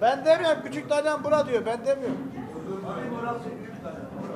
Ben demiyorum küçük tanem bura diyor ben demiyorum.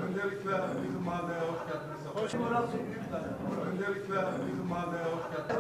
Öncelikle bizim mahalleye hoş geldiniz. Öncelikle bizim mahalleye hoş geldiniz.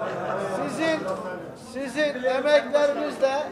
Sizin sizin emeklerinizle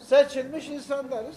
seçilmiş insanlarız.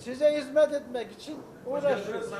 Size hizmet etmek için uğraşıyoruz.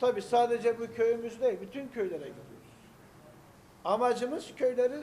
Tabii sadece bu köyümüz değil, bütün köylere gidiyoruz. Amacımız köyleri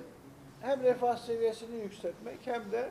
hem refah seviyesini yükseltmek hem de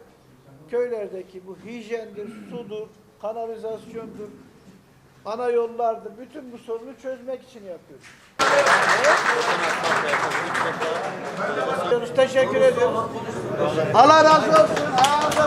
köylerdeki bu hijyendir, sudur, kanalizasyondur, ana yollardır, bütün bu sorunu çözmek için yapıyoruz. Evet. Teşekkür ediyoruz. Allah razı olsun. Ağzına.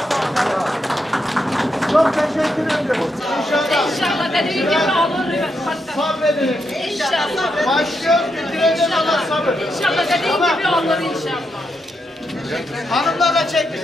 Çok teşekkür ediyorum. İnşallah İnşallah dediği gibi olur. sabredin. İnşallah. Başlıyoruz, bitireceğiz ama sabır. İnşallah dediği gibi olur inşallah. Hanımlar da çekin.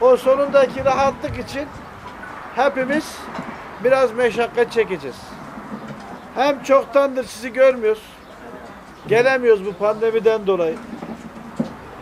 O sonundaki rahatlık için hepimiz biraz meşakkat çekeceğiz. Hem çoktandır sizi görmüyoruz. Gelemiyoruz bu pandemiden dolayı.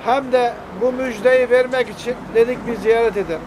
Hem de bu müjdeyi vermek için dedik bir ziyaret edelim.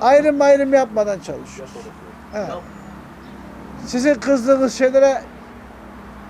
Ayrım ayrım yapmadan çalışıyoruz. Evet. Sizin kızdığınız şeylere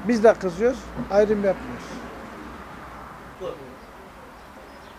biz de kızıyoruz, ayrım yapmıyoruz.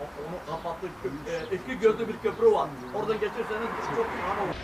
Onu kapattık. Ee, iki gözlü bir köprü var. Oradan geçerseniz çok olur.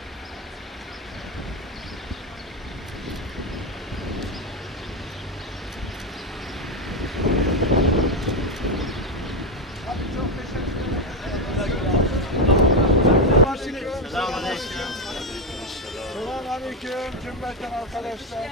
Selamünaleyküm cümleten arkadaşlar.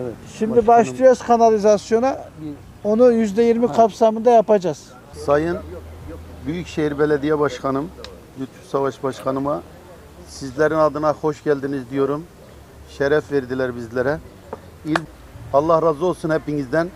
Evet. Şimdi başlıyoruz kanalizasyona. Onu yüzde yirmi kapsamında yapacağız. Sayın Büyükşehir Belediye Başkanım, Lütfü Savaş Başkanıma sizlerin adına hoş geldiniz diyorum. Şeref verdiler bizlere. İl, Allah razı olsun hepinizden.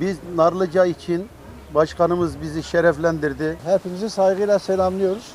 Biz Narlıca için başkanımız bizi şereflendirdi. Hepinizi saygıyla selamlıyoruz.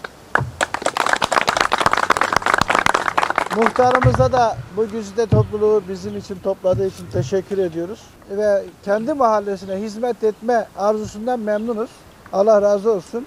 Muhtarımıza da bu güzide topluluğu bizim için topladığı için teşekkür ediyoruz. Ve kendi mahallesine hizmet etme arzusundan memnunuz. Allah razı olsun.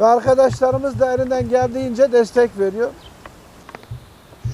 Ve arkadaşlarımız da elinden geldiğince destek veriyor.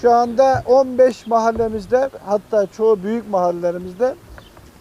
Şu anda 15 mahallemizde hatta çoğu büyük mahallelerimizde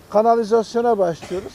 kanalizasyona başlıyoruz.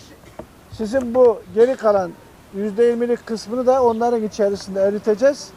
Sizin bu geri kalan %20'lik kısmını da onların içerisinde eriteceğiz.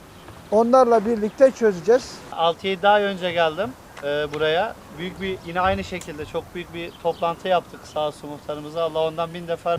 Onlarla birlikte çözeceğiz. 6-7 ay önce geldim e, buraya. Büyük bir yine aynı şekilde çok büyük bir toplantı yaptık sağ olsun muhtarımıza. Allah ondan bin defa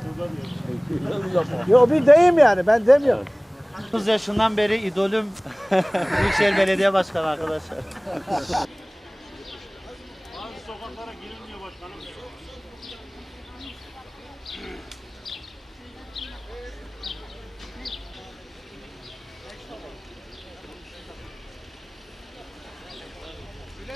Yo bir deyim yani ben demiyorum. 30 yaşından beri idolüm Büyükşehir Belediye Başkanı arkadaşlar.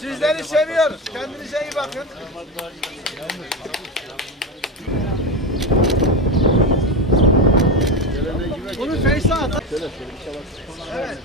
Sizleri seviyoruz. Kendinize iyi bakın. Bunu Face'e at. Evet.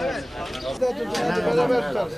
Evet. Hadi beraber tutar.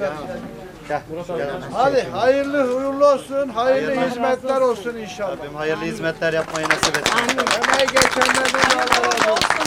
Hadi hayırlı uğurlu olsun, hayırlı hizmetler olsun inşallah. Rabbim hayırlı hizmetler yapmayı nasip etsin. Emeği geçenlerden Allah razı olsun.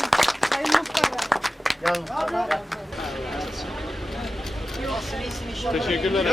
Gel. Teşekkürler.